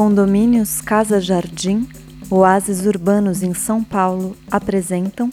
Condomínios Casa Jardim, Oásis Urbanos em São Paulo apresentam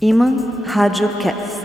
Iman Radiocast.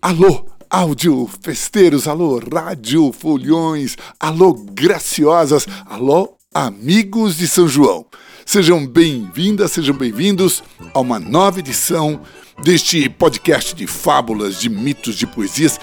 Alô, áudio festeiros, alô, rádio folhões, alô, graciosas, alô, amigos de São João. Sejam bem-vindas, sejam bem-vindos a uma nova edição deste podcast de fábulas, de mitos, de poesias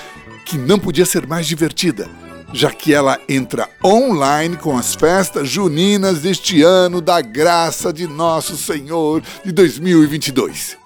que não podia ser mais divertida, já que ela entra online com as festas juninas deste ano da graça de nosso Senhor de 2022.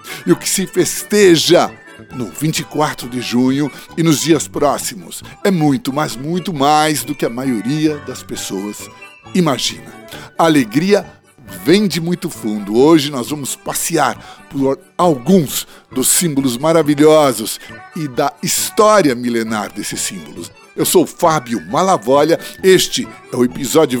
E o que se festeja no 24 de junho e nos dias próximos é muito, mas muito mais do que a maioria das pessoas imagina. A alegria vem de muito fundo. Hoje nós vamos passear por alguns dos símbolos maravilhosos e da história milenar desses símbolos. Eu sou Fábio Malavolha, este é o episódio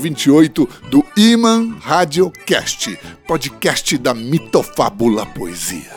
28 do Iman Radiocast, podcast da mitofábula poesia.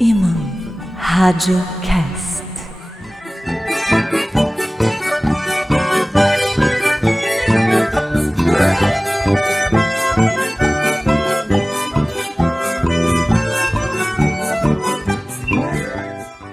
Iman Radiocast.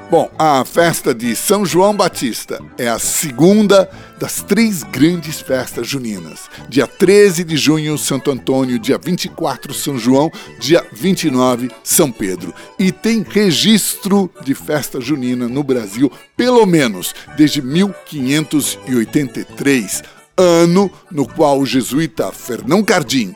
Bom, a festa de São João Batista é a segunda das três grandes festas juninas. Dia 13 de junho, Santo Antônio, dia 24, São João, dia 29, São Pedro. E tem registro de festa junina no Brasil, pelo menos desde 1583 ano no qual o jesuíta Fernão Cardim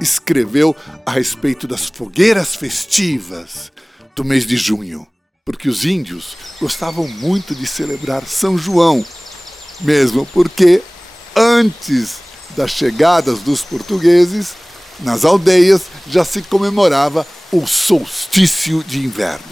escreveu a respeito das fogueiras festivas do mês de junho porque os índios gostavam muito de celebrar São João, mesmo porque antes das chegadas dos portugueses, nas aldeias já se comemorava o solstício de inverno.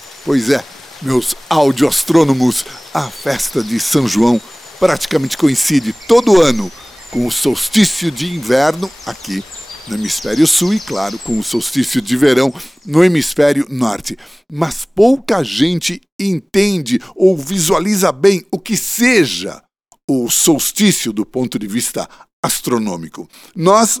Pois é, meus audioastrônomos, a festa de São João praticamente coincide todo ano com o solstício de inverno aqui no hemisfério sul e, claro, com o solstício de verão no hemisfério norte. Mas pouca gente entende ou visualiza bem o que seja o solstício do ponto de vista astronômico. Nós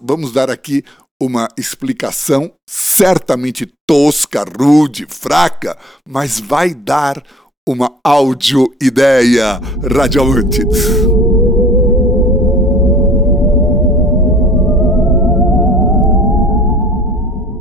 vamos dar aqui uma explicação certamente tosca, rude, fraca, mas vai dar uma áudio ideia, radioamantes.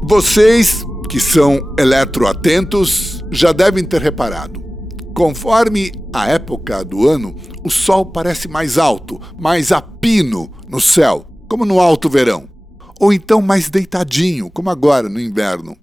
Vocês que são eletroatentos já devem ter reparado. Conforme a época do ano, o sol parece mais alto, mais a pino no céu, como no alto verão, ou então mais deitadinho, como agora no inverno.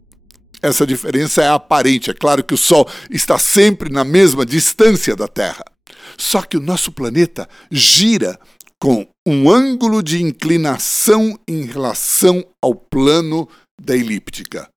Essa diferença é aparente, é claro que o sol está sempre na mesma distância da Terra. Só que o nosso planeta gira com um ângulo de inclinação em relação ao plano da elíptica.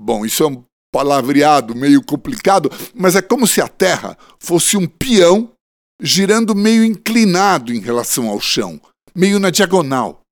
Bom, isso é um palavreado meio complicado, mas é como se a Terra fosse um peão girando meio inclinado em relação ao chão, meio na diagonal.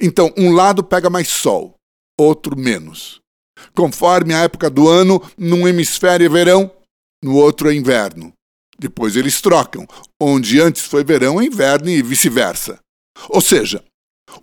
Então, um lado pega mais sol, outro menos. Conforme a época do ano, num hemisfério é verão, no outro é inverno. Depois eles trocam, onde antes foi verão é inverno e vice-versa. Ou seja,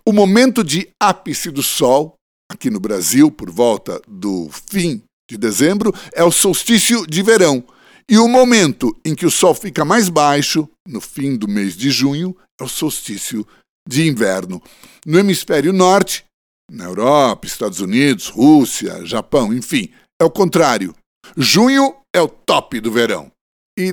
o momento de ápice do Sol aqui no Brasil, por volta do fim de dezembro, é o solstício de verão. E o momento em que o Sol fica mais baixo, no fim do mês de junho, é o solstício de inverno. No hemisfério norte, na Europa, Estados Unidos, Rússia, Japão, enfim, é o contrário. Junho é o top do verão e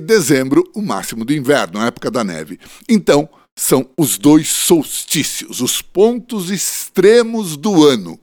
dezembro o máximo do inverno, a época da neve. Então, são os dois solstícios, os pontos extremos do ano.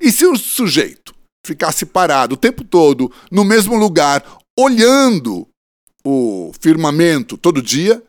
E se o sujeito ficasse parado o tempo todo no mesmo lugar, olhando o firmamento todo dia,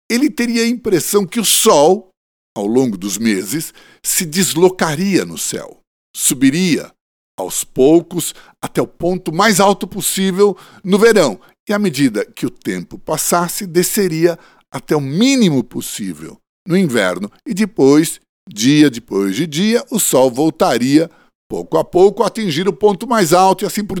ele teria a impressão que o Sol, ao longo dos meses, se deslocaria no céu, subiria aos poucos até o ponto mais alto possível no verão, e à medida que o tempo passasse, desceria até o mínimo possível no inverno, e depois Dia depois de dia, o Sol voltaria, pouco a pouco, a atingir o ponto mais alto e assim por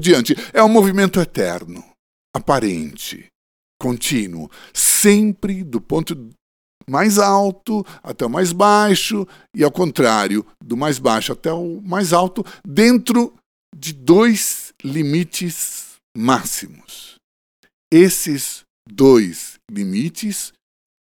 diante. É um movimento eterno, aparente, contínuo, sempre do ponto mais alto até o mais baixo e ao contrário, do mais baixo até o mais alto, dentro de dois limites máximos. Esses dois limites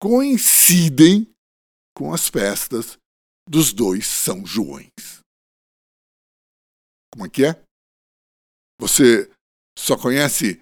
coincidem com as festas dos dois São Joões. Como é que é? Você só conhece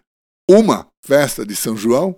uma festa de São João?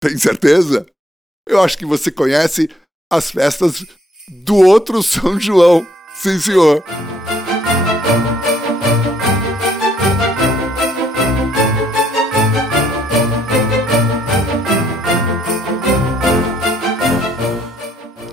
Tem certeza? Eu acho que você conhece as festas do outro São João. Sim, senhor.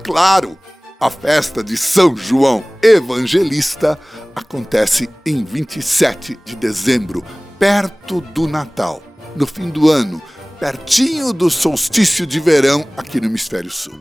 Claro, a festa de São João Evangelista acontece em 27 de dezembro, perto do Natal, no fim do ano, pertinho do solstício de verão aqui no Hemisfério Sul.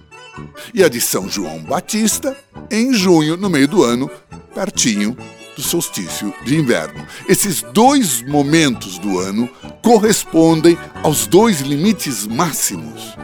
E a de São João Batista, em junho, no meio do ano, pertinho do solstício de inverno. Esses dois momentos do ano correspondem aos dois limites máximos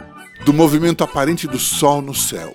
do movimento aparente do Sol no céu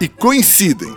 e coincidem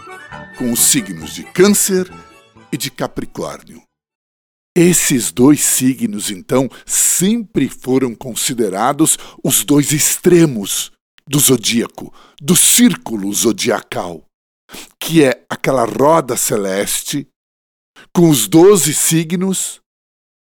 com os signos de Câncer e de Capricórnio. Esses dois signos, então, sempre foram considerados os dois extremos do zodíaco, do círculo zodiacal, que é aquela roda celeste com os doze signos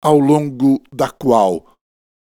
ao longo da qual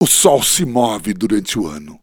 o Sol se move durante o ano.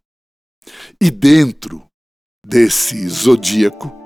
E dentro desse zodíaco,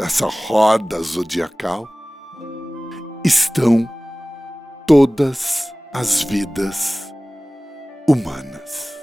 dessa roda zodiacal, estão todas as vidas humanas.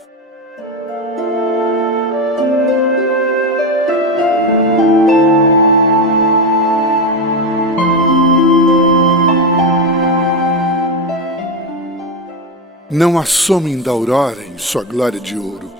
Não assomem da aurora em sua glória de ouro.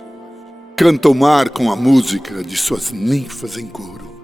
Canta o mar com a música de suas ninfas em coro.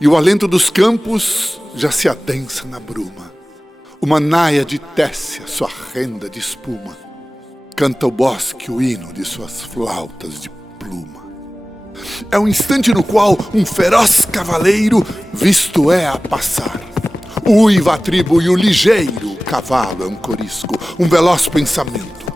E o alento dos campos já se adensa na bruma uma náiade tece a sua renda de espuma. Canta o bosque o hino de suas flautas de pluma. É um instante no qual um feroz cavaleiro visto é a passar. Uiva a tribo e o ligeiro cavalo é um corisco, um veloz pensamento.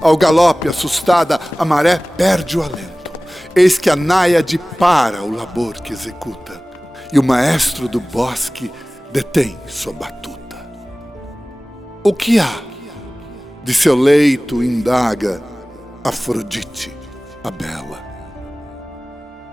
Ao galope assustada, a maré perde o alento. Eis que a náiade para o labor que executa, e o maestro do bosque detém sua batuta. O que há? De seu leito indaga Afrodite, a bela.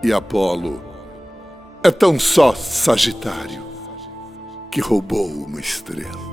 E Apolo é tão só Sagitário que roubou uma estrela.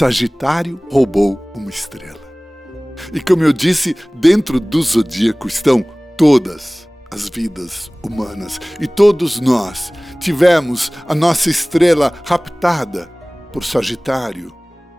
Sagitário roubou uma estrela. E como eu disse, dentro do zodíaco estão todas as vidas humanas. E todos nós tivemos a nossa estrela raptada por Sagitário,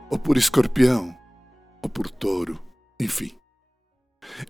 ou por Escorpião, ou por Touro, enfim.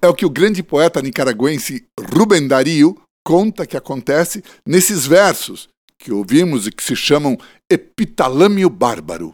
É o que o grande poeta nicaragüense Rubem Dario conta que acontece nesses versos que ouvimos e que se chamam Epitalâmio Bárbaro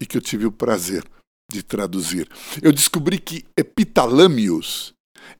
e que eu tive o prazer de traduzir. Eu descobri que epitalâmios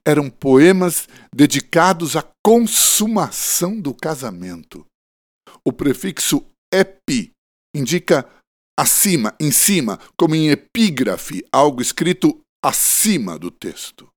eram poemas dedicados à consumação do casamento. O prefixo epi indica acima, em cima, como em epígrafe, algo escrito acima do texto.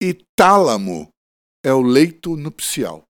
E tálamo é o leito nupcial.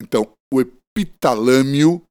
Então, o epitalâmio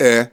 é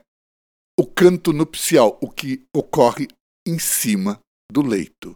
o canto nupcial, o que ocorre em cima do leito.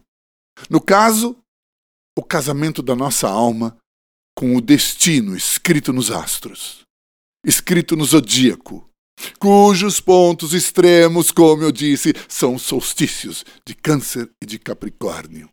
No caso, o casamento da nossa alma com o destino escrito nos astros, escrito no zodíaco, cujos pontos extremos, como eu disse, são solstícios de Câncer e de Capricórnio.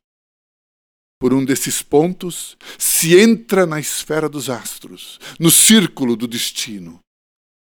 Por um desses pontos se entra na esfera dos astros, no círculo do destino,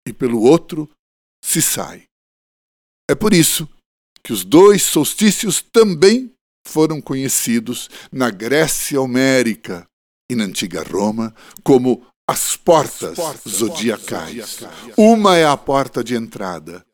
e pelo outro se sai é por isso que os dois solstícios também foram conhecidos na Grécia Homérica e na antiga Roma como as portas, portas zodiacais. zodiacais. Uma é a porta de entrada,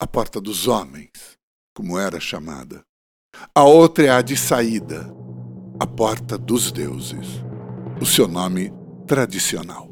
a porta dos homens, como era chamada. A outra é a de saída, a porta dos deuses, o seu nome tradicional.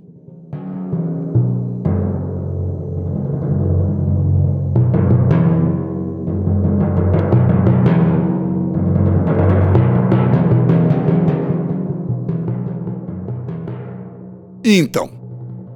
Então,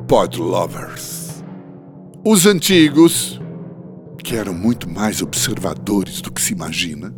Pod Lovers. Os antigos, que eram muito mais observadores do que se imagina,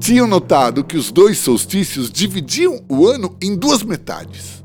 tinham notado que os dois solstícios dividiam o ano em duas metades.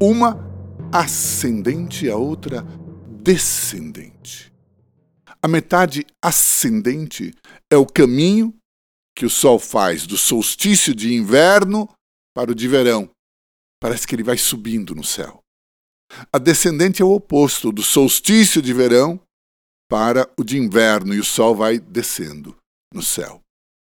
Uma ascendente e a outra descendente. A metade ascendente é o caminho que o Sol faz do solstício de inverno para o de verão. Parece que ele vai subindo no céu. A descendente é o oposto do solstício de verão para o de inverno e o sol vai descendo no céu.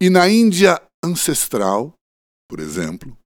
E na Índia ancestral, por exemplo,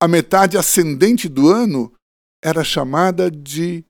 a metade ascendente do ano era chamada de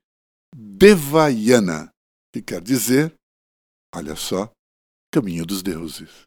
Devayana, que quer dizer, olha só, caminho dos deuses.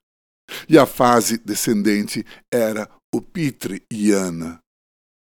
E a fase descendente era o Pitriyana,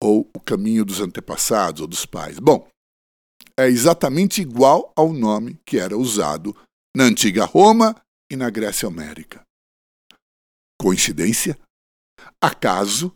ou o caminho dos antepassados ou dos pais. Bom, é exatamente igual ao nome que era usado na antiga Roma e na Grécia Homérica. Coincidência? Acaso?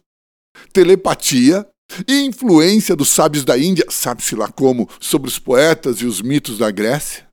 Telepatia? E influência dos sábios da Índia, sabe-se lá como, sobre os poetas e os mitos da Grécia?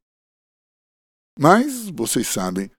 Mas vocês sabem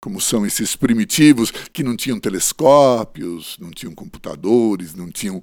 como são esses primitivos que não tinham telescópios, não tinham computadores, não tinham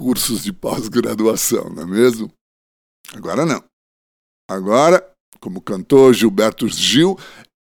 cursos de pós-graduação, não é mesmo? Agora não. Agora, como cantou Gilberto Gil,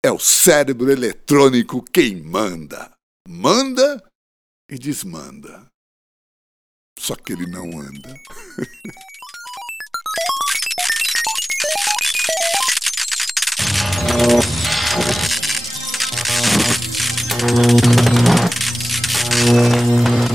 é o cérebro eletrônico quem manda. Manda e desmanda. Só que ele não anda.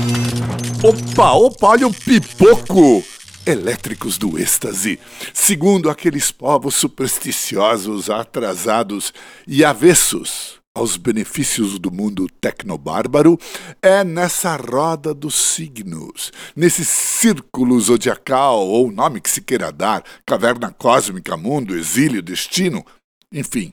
Opa, opa, olha o pipoco! Elétricos do êxtase. Segundo aqueles povos supersticiosos, atrasados e avessos aos benefícios do mundo tecnobárbaro, é nessa roda dos signos, nesse círculo zodiacal, ou nome que se queira dar, caverna cósmica, mundo, exílio, destino, enfim,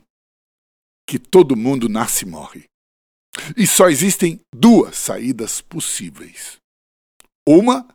que todo mundo nasce e morre. E só existem duas saídas possíveis uma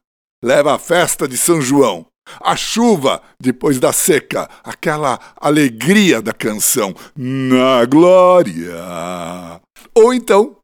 leva a festa de São João, a chuva depois da seca, aquela alegria da canção na glória. Ou então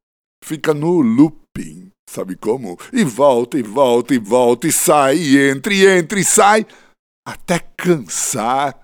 fica no looping, sabe como? E volta, e volta, e volta, e sai, e entra, e entra, e sai, até cansar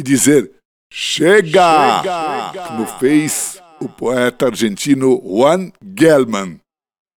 e dizer: Chega! Chega! Como fez o poeta argentino Juan Gelman,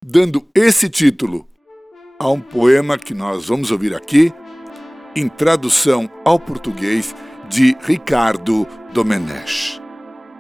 dando esse título a um poema que nós vamos ouvir aqui, em tradução ao português de Ricardo Domenech.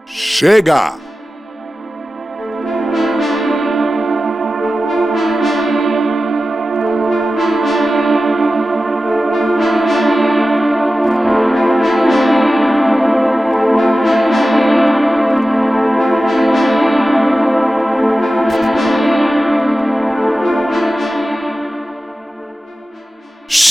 Chega!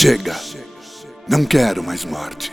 Chega! Não quero mais morte.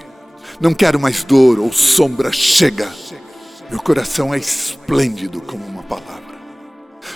Não quero mais dor ou sombra. Chega! Meu coração é esplêndido como uma palavra.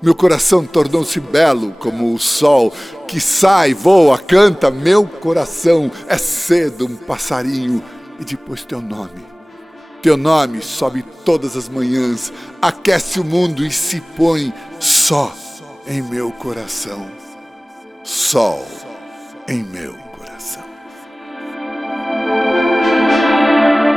Meu coração tornou-se belo como o sol que sai, voa, canta. Meu coração é cedo um passarinho e depois teu nome. Teu nome sobe todas as manhãs, aquece o mundo e se põe só em meu coração. Sol em meu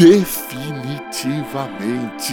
definitivamente,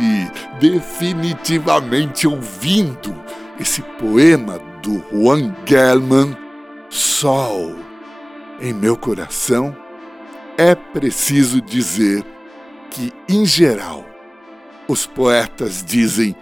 definitivamente ouvindo esse poema do Juan Gelman, Sol, em meu coração, é preciso dizer que, em geral, os poetas dizem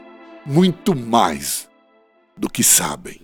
muito mais do que sabem.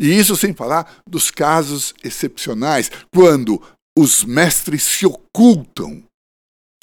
E isso sem falar dos casos excepcionais, quando os mestres se ocultam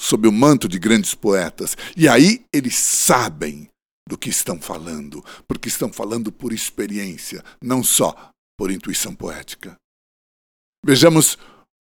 sob o manto de grandes poetas, e aí eles sabem do que estão falando, porque estão falando por experiência, não só por intuição poética. Vejamos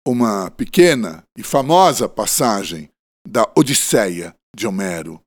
uma pequena e famosa passagem da Odisseia de Homero,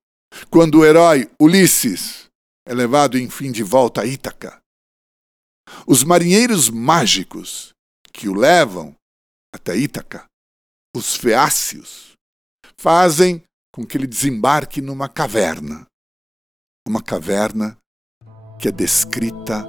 quando o herói Ulisses é levado enfim de volta a Ítaca. Os marinheiros mágicos que o levam até Ítaca, os feácios, fazem com que ele desembarque numa caverna. Uma caverna que é descrita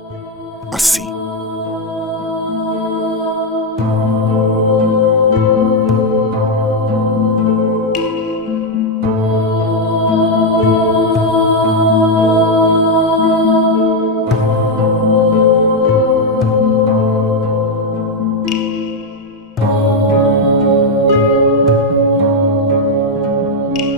assim.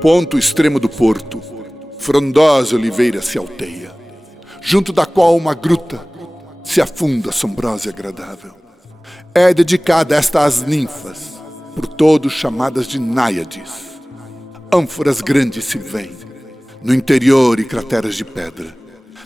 Ponto extremo do porto, frondosa oliveira se alteia, junto da qual uma gruta se afunda assombrosa e agradável. É dedicada esta às ninfas, por todos chamadas de náiades. Ânforas grandes se vêem, no interior e crateras de pedra,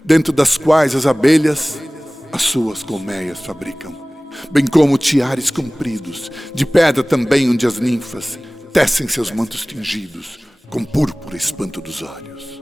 dentro das quais as abelhas as suas colmeias fabricam, bem como tiares compridos, de pedra também onde as ninfas tecem seus mantos tingidos, com púrpura espanto dos olhos.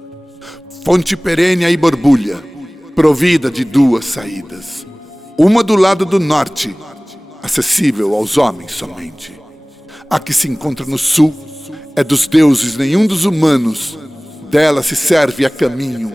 Fonte perene e borbulha, provida de duas saídas. Uma do lado do norte, acessível aos homens somente. A que se encontra no sul é dos deuses, nenhum dos humanos. Dela se serve a caminho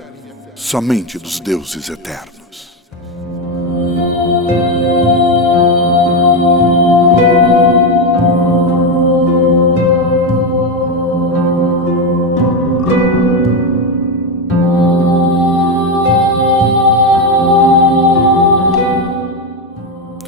somente dos deuses eternos.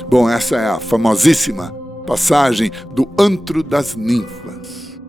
Bom, essa é a famosíssima passagem do Antro das Ninfas.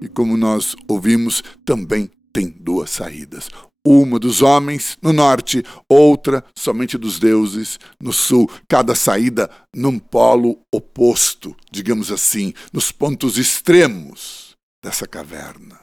E como nós ouvimos, também tem duas saídas. Uma dos homens no norte, outra somente dos deuses no sul. Cada saída num polo oposto, digamos assim, nos pontos extremos dessa caverna.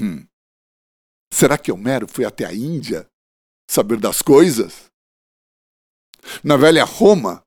Hum. Será que Homero foi até a Índia saber das coisas? Na velha Roma,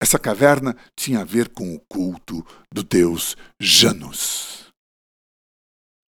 essa caverna tinha a ver com o culto do deus Janus.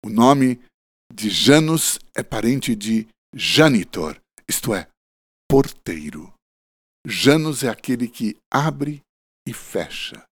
O nome de Janus é parente de janitor, isto é, porteiro. Janus é aquele que abre e fecha.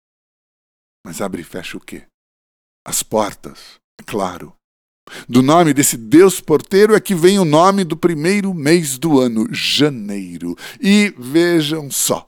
Mas abre e fecha o quê? As portas, é claro. Do nome desse Deus porteiro é que vem o nome do primeiro mês do ano, janeiro. E vejam só,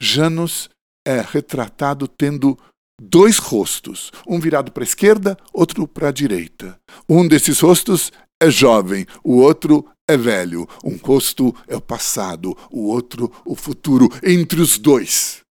Janus é retratado tendo dois rostos, um virado para a esquerda, outro para a direita. Um desses rostos é jovem, o outro é velho. Um rosto é o passado, o outro o futuro. Entre os dois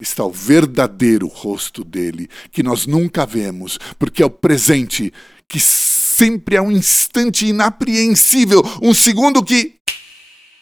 está o verdadeiro rosto dele, que nós nunca vemos, porque é o presente que sempre é um instante inapreensível, um segundo que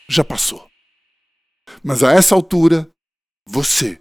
já passou. Mas a essa altura, você,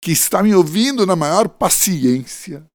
que está me ouvindo na maior paciência,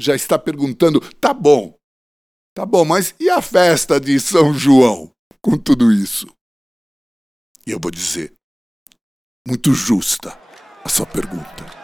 já está perguntando: tá bom, tá bom, mas e a festa de São João com tudo isso? E eu vou dizer: muito justa a sua pergunta.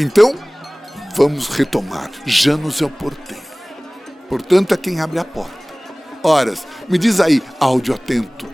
Então, vamos retomar. Janus é o porteiro. Portanto, é quem abre a porta. Horas, me diz aí, áudio atento,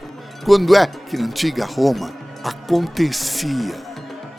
quando é que na antiga Roma acontecia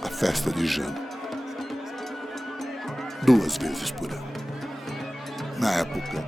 a festa de Jano? Duas vezes por ano. Na época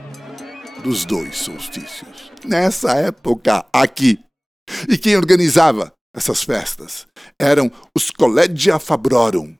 dos dois solstícios. Nessa época aqui. E quem organizava essas festas eram os Collegia Fabrorum,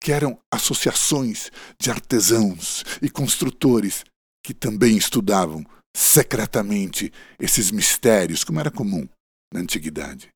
que eram associações de artesãos e construtores que também estudavam secretamente esses mistérios, como era comum na antiguidade.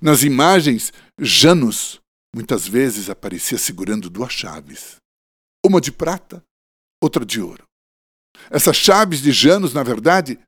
Nas imagens, Janus muitas vezes aparecia segurando duas chaves, uma de prata, outra de ouro. Essas chaves de Janus, na verdade,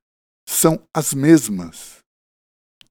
são as mesmas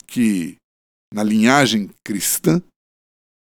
que, na linhagem cristã,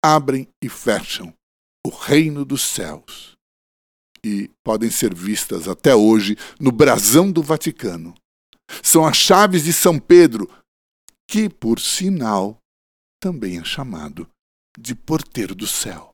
abrem e fecham o reino dos céus e podem ser vistas até hoje no brasão do Vaticano. São as chaves de São Pedro, que, por sinal, também é chamado de porteiro do céu.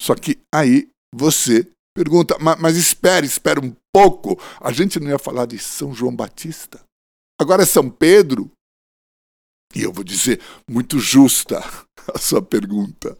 Só que aí você pergunta, mas espere, espere um pouco, a gente não ia falar de São João Batista. Agora é São Pedro. E eu vou dizer, muito justa a sua pergunta.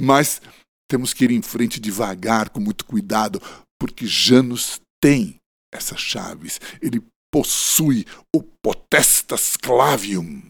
Mas temos que ir em frente devagar, com muito cuidado, porque Janus tem essas chaves. Ele possui o potestas clavium,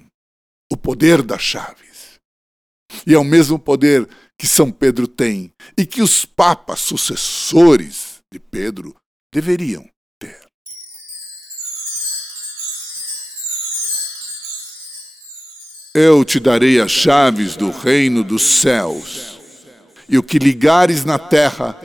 o poder das chaves. E é o mesmo poder que São Pedro tem e que os papas sucessores de Pedro deveriam ter. Eu te darei as chaves do reino dos céus e o que ligares na terra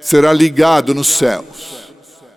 será ligado nos céus,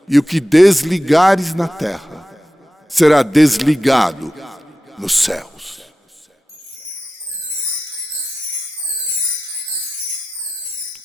e o que desligares na terra será desligado nos céus.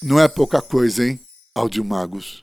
Não é pouca coisa, hein, audiomagos?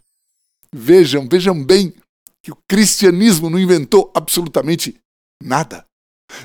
Vejam, vejam bem que o cristianismo não inventou absolutamente nada.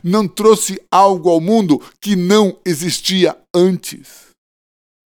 Não trouxe algo ao mundo que não existia antes.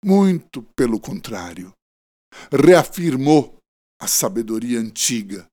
Muito pelo contrário, reafirmou a sabedoria antiga.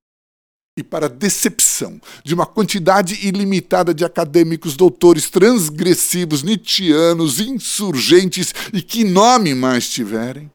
E, para decepção de uma quantidade ilimitada de acadêmicos doutores transgressivos, nietzschianos, insurgentes e que nome mais tiverem,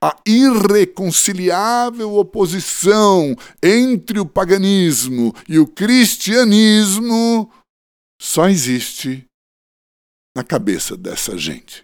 a irreconciliável oposição entre o paganismo e o cristianismo só existe na cabeça dessa gente.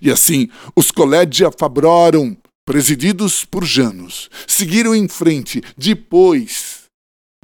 E assim, os Collegia Fabrorum, presididos por Janus, seguiram em frente depois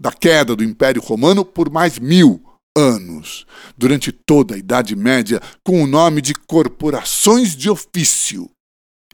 da queda do Império Romano por mais mil anos, durante toda a Idade Média, com o nome de corporações de ofício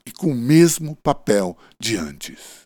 e com o mesmo papel de antes.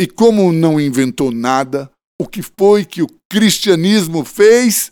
E como não inventou nada, o que foi que o cristianismo fez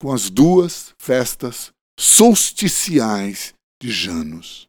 com as duas festas solsticiais de Janos.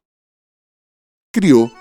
Criou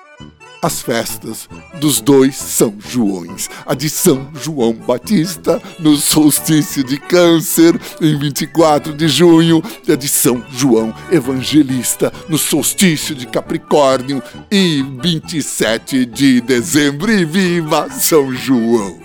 as festas dos dois São Joões, a de São João Batista no solstício de Câncer, em 24 de junho, e a de São João Evangelista no solstício de Capricórnio, e 27 de dezembro. E viva São João!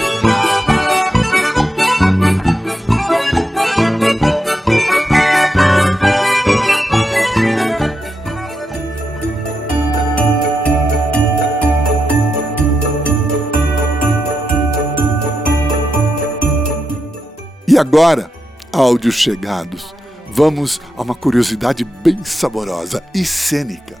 Agora, áudios chegados, vamos a uma curiosidade bem saborosa e cênica,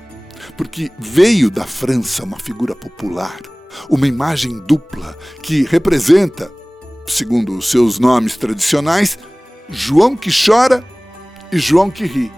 porque veio da França uma figura popular, uma imagem dupla que representa, segundo os seus nomes tradicionais, João que chora e João que ri.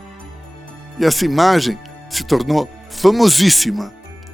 E essa imagem se tornou famosíssima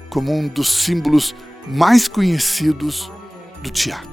como um dos símbolos mais conhecidos do teatro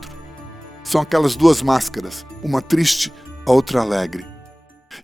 são aquelas duas máscaras, uma triste, a outra alegre.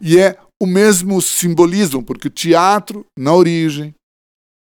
E é o mesmo simbolismo, porque o teatro, na origem,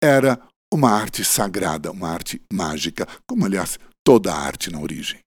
era uma arte sagrada, uma arte mágica, como aliás toda a arte na origem.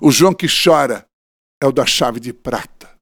O João que chora é o da chave de prata,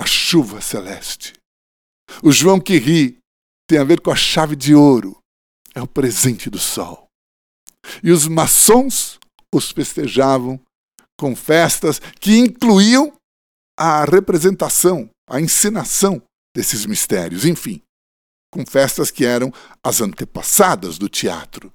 a chuva celeste. O João que ri tem a ver com a chave de ouro, é o presente do sol. E os maçons os festejavam com festas que incluíam a representação, a encenação desses mistérios, enfim, com festas que eram as antepassadas do teatro.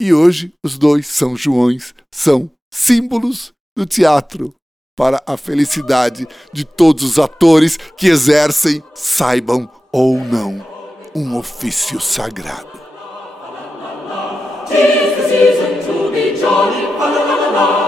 E hoje os dois São Joões são símbolos do teatro para a felicidade de todos os atores que exercem, saibam ou não, um ofício sagrado.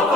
Os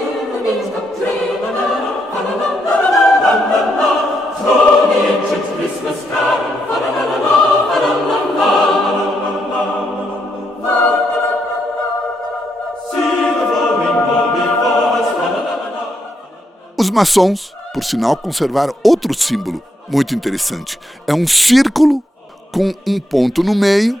maçons, por sinal, conservaram outro símbolo muito interessante. É um círculo com um ponto no meio,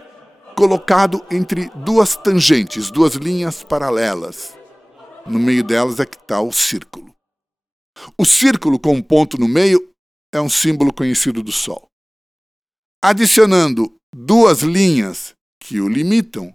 colocado entre duas tangentes, duas linhas paralelas. No meio delas é que está o círculo. O círculo com um ponto no meio é um símbolo conhecido do Sol. Adicionando duas linhas que o limitam,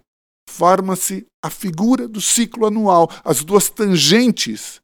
forma-se a figura do ciclo anual. As duas tangentes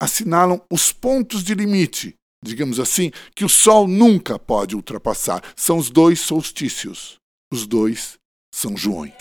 assinalam os pontos de limite, digamos assim, que o Sol nunca pode ultrapassar. São os dois solstícios, os dois São Joões.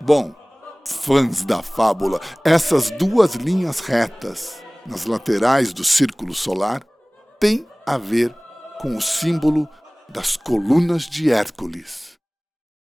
Bom, fãs da fábula, essas duas linhas retas nas laterais do círculo solar têm a ver com o símbolo das colunas de Hércules,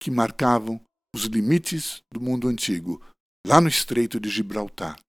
que marcavam os limites do mundo antigo, lá no Estreito de Gibraltar,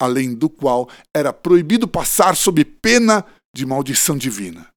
além do qual era proibido passar sob pena de maldição divina.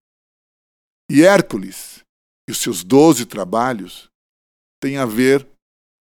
E Hércules e os seus doze trabalhos têm a ver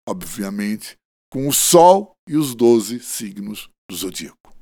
obviamente, com o Sol e os doze signos do zodíaco.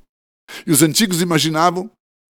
E os antigos imaginavam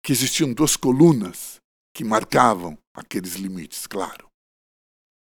que existiam duas colunas que marcavam aqueles limites, claro.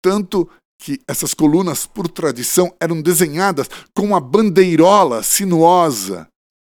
Tanto que essas colunas, por tradição, eram desenhadas com uma bandeirola sinuosa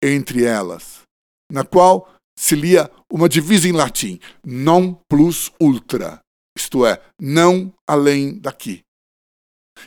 entre elas, na qual se lia uma divisa em latim, non plus ultra, isto é, não além daqui.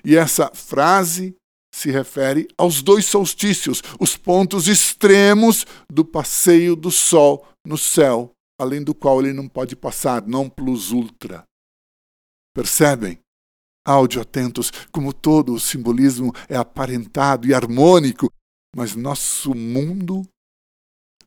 E essa frase se refere aos dois solstícios, os pontos extremos do passeio do Sol no céu, além do qual ele não pode passar, não plus ultra. Percebem? Áudio atentos, como todo o simbolismo é aparentado e harmônico, mas nosso mundo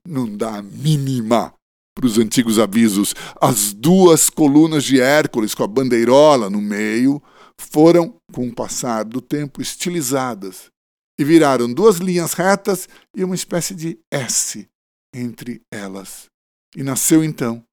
não dá a mínima para os antigos avisos. As duas colunas de Hércules com a bandeirola no meio foram, com o passar do tempo, estilizadas e viraram duas linhas retas e uma espécie de S entre elas. E nasceu então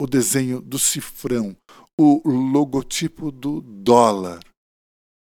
o desenho do cifrão, o logotipo do dólar,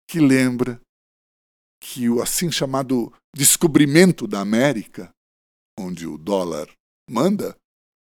que lembra que o assim chamado descobrimento da América, onde o dólar manda,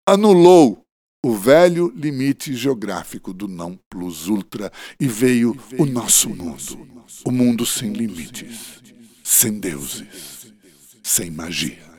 anulou o velho limite geográfico do não plus ultra e veio o nosso mundo, o mundo sem limites, sem deuses, sem magia.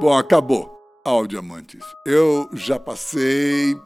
Bom, acabou. Áudio Amantes. Eu já passei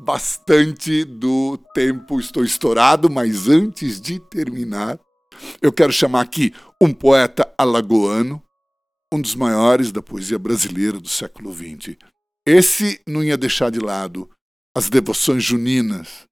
bastante do tempo, estou estourado, mas antes de terminar, eu quero chamar aqui um poeta alagoano, um dos maiores da poesia brasileira do século XX. Esse não ia deixar de lado as devoções juninas,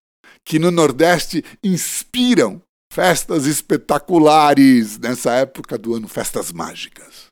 que no Nordeste inspiram festas espetaculares nessa época do ano, festas mágicas.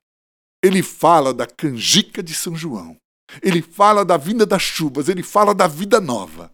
Ele fala da canjica de São João. Ele fala da vinda das chuvas, ele fala da vida nova.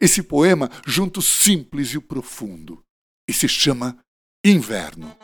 Esse poema junta o simples e o profundo e se chama Inverno.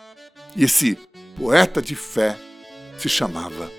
E esse poeta de fé se chamava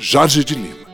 Jorge de Lima.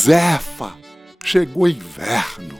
Zefa, chegou inverno.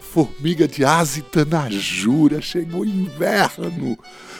formiga de asa e tanajura, chegou inverno.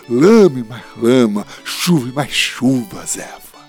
Lama e mais lama, chuva e mais chuva, Zefa.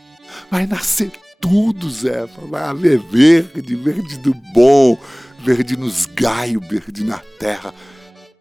Vai nascer tudo, Zefa. Vai haver verde, verde do bom, verde nos galhos, verde na terra,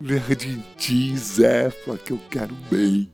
verde em ti, Zefa, que eu quero bem.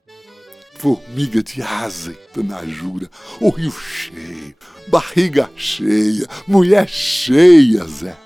Formiga de asa e tanajura, o rio cheio, barriga cheia, mulher cheia, Zefa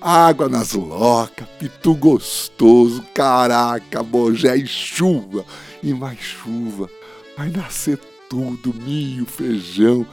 água nas locas, pitu gostoso, caraca, bojé e chuva, e mais chuva. Vai nascer tudo, milho, feijão,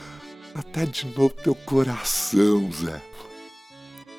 até de novo teu coração, Zé.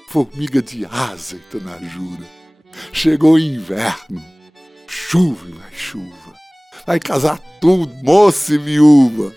Formiga de asa, Itanajura. Chegou o inverno, chuva e mais chuva. Vai casar tudo, moça e viúva.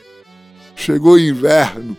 Chegou o inverno,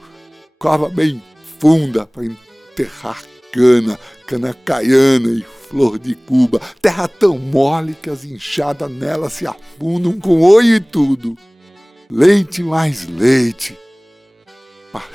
cova bem funda para enterrar cana, cana caiana e flor de Cuba, terra tão mole que as enxadas nela se afundam com oi e tudo. Leite mais leite,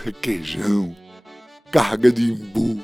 requeijão, carga de imbu.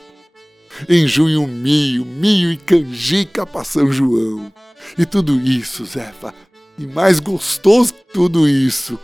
Em junho, milho, milho e canjica para São João. E tudo isso, Zefa, e mais gostoso que tudo isso,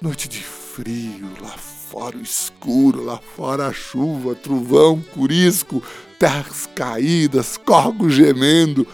noite de frio lá fora o escuro, lá fora a chuva, trovão, curisco, terras caídas, corgos gemendo,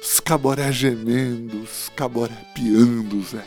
os caboré gemendo, os caboré piando, Zé.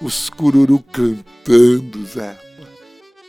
Os cururu cantando, Zé.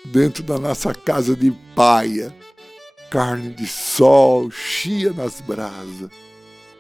Dentro da nossa casa de paia, carne de sol, chia nas brasas,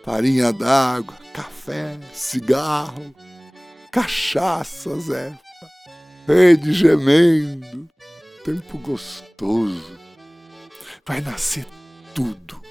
farinha d'água, café, cigarro, cachaça, Zé rede gemendo, tempo gostoso. Vai nascer tudo.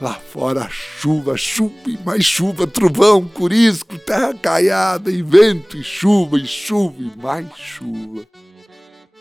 Lá fora chuva, chuva e mais chuva, trovão, curisco, terra caiada, e vento, e chuva, e chuva e mais chuva.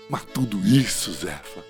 Mas tudo isso, Zefa,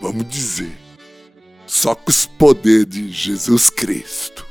vamos dizer, só com os poderes de Jesus Cristo.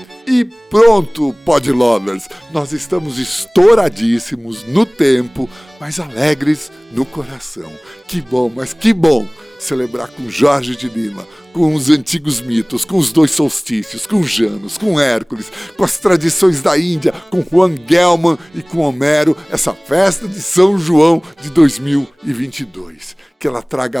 Pronto, Pod Lovers, nós estamos estouradíssimos no tempo, mas alegres no coração. Que bom, mas que bom celebrar com Jorge de Lima, com os antigos mitos, com os dois solstícios, com Janos, com Hércules, com as tradições da Índia, com Juan Gelman e com Homero, essa festa de São João de 2022 que ela traga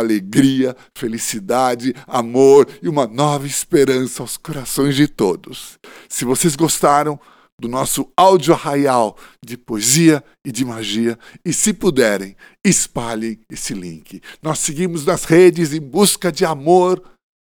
alegria, felicidade, amor e uma nova esperança aos corações de todos. Se vocês gostaram do nosso áudio arraial de poesia e de magia, e se puderem, espalhem esse link. Nós seguimos nas redes em busca de amor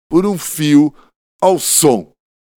por um fio ao som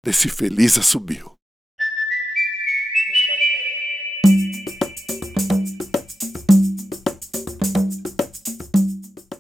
desse feliz assobio.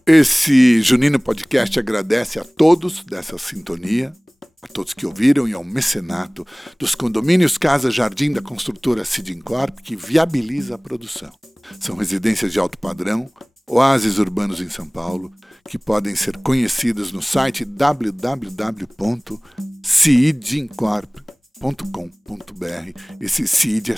Esse Junino Podcast agradece a todos dessa sintonia, a todos que ouviram e ao mecenato dos condomínios Casa Jardim da construtora Sidincorp, que viabiliza a produção. São residências de alto padrão, oásis urbanos em São Paulo, que podem ser conhecidas no site www.sidincorp.com.br. Esse seed é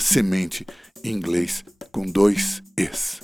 semente em inglês com dois es.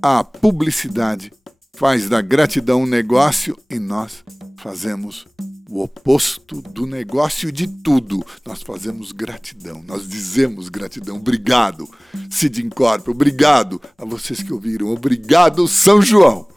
A publicidade faz da gratidão um negócio e nós fazemos o oposto do negócio de tudo. Nós fazemos gratidão, nós dizemos gratidão. Obrigado, Cid Incorpore, obrigado a vocês que ouviram, obrigado, São João.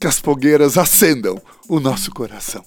Que as fogueiras acendam o nosso coração.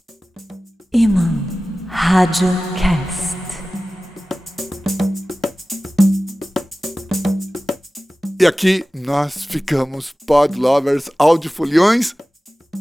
Imã Rádio Cast. E aqui nós ficamos Pod Lovers Audiofoliões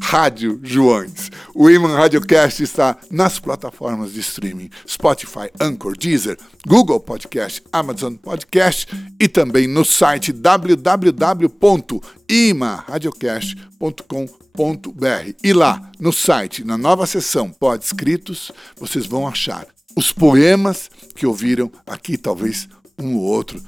Rádio Joões. O Iman Radiocast está nas plataformas de streaming Spotify, Anchor, Deezer, Google Podcast, Amazon Podcast e também no site www.imaradiocast.com.br. E lá no site, na nova seção Pod Escritos, vocês vão achar os poemas que ouviram aqui, talvez um ou outro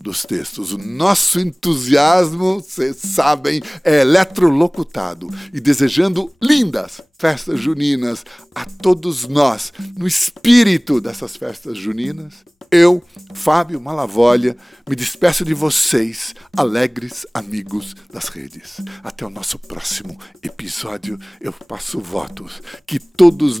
dos textos. O nosso entusiasmo, vocês sabem, é eletrolocutado e desejando lindas festas juninas a todos nós, no espírito dessas festas juninas. Eu, Fábio Malavolha, me despeço de vocês, alegres amigos das redes. Até o nosso próximo episódio. Eu passo votos que todos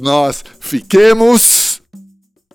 nós fiquemos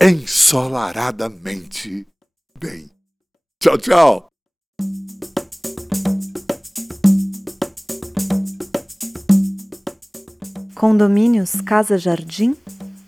ensolaradamente bem. Tchau, tchau. Condomínios Casa Jardim,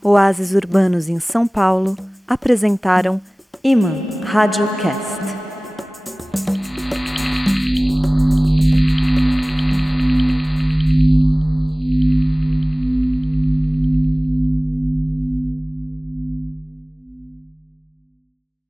oásis urbanos em São Paulo, apresentaram Iman Radiocast.